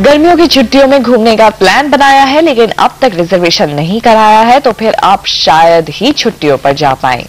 गर्मियों की छुट्टियों में घूमने का प्लान बनाया है, लेकिन अब तक रिजर्वेशन नहीं कराया है तो फिर आप शायद ही छुट्टियों पर जा पाए।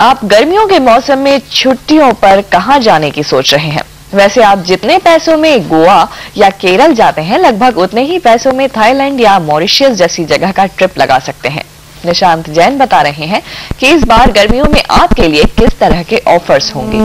आप गर्मियों के मौसम में छुट्टियों पर कहाँ जाने की सोच रहे हैं? वैसे आप जितने पैसों में गोवा या केरल जाते हैं, लगभग उतने ही पैसों में थाईलैंड या मॉरिशियस जैसी जगह का ट्रिप लगा सकते हैं। निशांत जैन बता रहे हैं कि इस बार गर्मियों में आपके लिए किस तरह के ऑफर्स होंगे?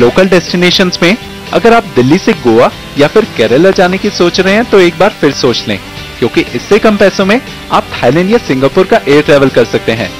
लोकल डेस्टिनेशंस में अगर आप दिल्ली से गोवा या फिर केरला जाने की सोच रहे हैं तो एक बार फिर सोच लें, क्योंकि इससे कम पैसों में आप थाईलैंड या सिंगापुर का एयर ट्रेवल कर सकते हैं,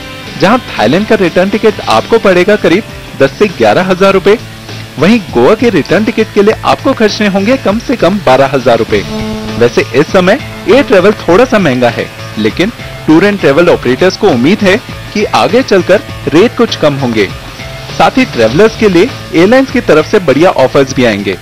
जहाँ थाईलैंड का रिटर्न टिकट आपको पड़ेगा करीब 10 से ग्यारह हज़ार रूपए वहीं गोवा के रिटर्न टिकट के लिए आपको खर्चने होंगे कम से कम बारह हज़ार रूपए। वैसे इस समय एयर ट्रेवल थोड़ा सा महँगा है, लेकिन टूर एंड ट्रेवल ऑपरेटर्स को उम्मीद है कि आगे चलकर रेट कुछ कम होंगे। साथ ही ट्रेवलर्स के लिए एयरलाइंस की तरफ़ से बढ़िया ऑफर्स भी आएँगे।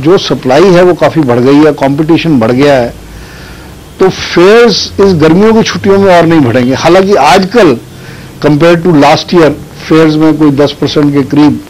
जो सप्लाई है वो काफ़ी बढ़ गई है कंपटीशन बढ़ गया है। तो फेयर्स इस गर्मियों की छुट्टियों में और नहीं बढ़ेंगे। हालाँकि आजकल compare to last year fares में कोई 10 परसेंट के करीब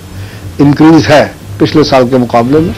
इंक्रीज है पिछले साल के मुकाबले में।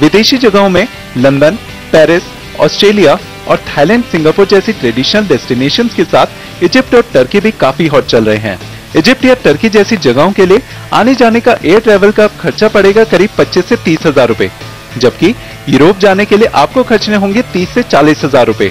विदेशी जगहों में लंदन, पेरिस, ऑस्ट्रेलिया और थाईलैंड, सिंगापुर जैसी ट्रेडिशनल डेस्टिनेशंस के साथ इजिप्ट और टर्की भी काफ़ी हॉट चल रहे हैं। इजिप्ट या टर्की जैसी जगहों के लिए आने जाने का एयर ट्रेवल का खर्चा पड़ेगा करीब 25 से तीस हज़ार रूपए, जबकि यूरोप जाने के लिए आपको खर्चने होंगे 30 से चालीस हज़ार रूपए।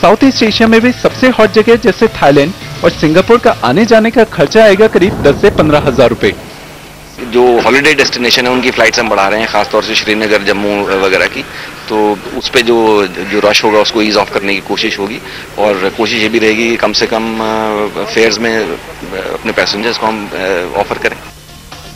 साउथ ईस्ट एशिया में भी सबसे हॉट जगह जैसे थाईलैंड और सिंगापुर का आने जाने का खर्चा आएगा करीब 10 से पंद्रह हज़ार रूपए। जो हॉलीडे डेस्टिनेशन है, उनकी फ्लाइट्स हम बढ़ा रहे हैं, खासतौर से श्रीनगर, जम्मू वगैरह की। तो उस पर जो जो रश होगा, उसको ईज ऑफ़ करने की कोशिश होगी। और कोशिश ये भी रहेगी कि कम से कम फेयर्स में अपने पैसेंजर्स को हम ऑफ़र करें।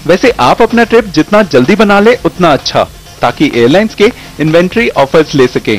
वैसे आप अपना ट्रिप जितना जल्दी बना ले, उतना अच्छा ताकि एयरलाइंस के इन्वेंट्री ऑफर्स ले सके।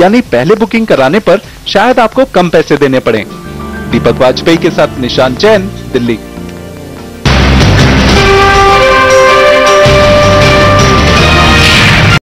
यानी पहले बुकिंग कराने पर शायद आपको कम पैसे देने पड़े। दीपक वाजपेयी के साथ निशान जैन, दिल्ली।